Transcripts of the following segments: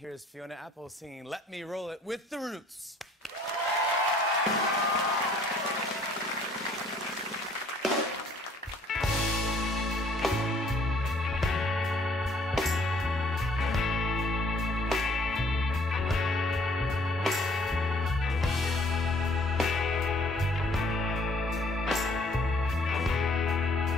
Here's Fiona Apple singing Let Me Roll It with the Roots.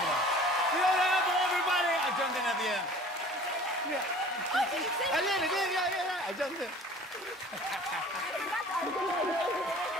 Alhambra. Fiona Apple, everybody! I jumped in at the end. Yeah. Oh, did you say? I did, I did, yeah, yeah, yeah. I jumped in.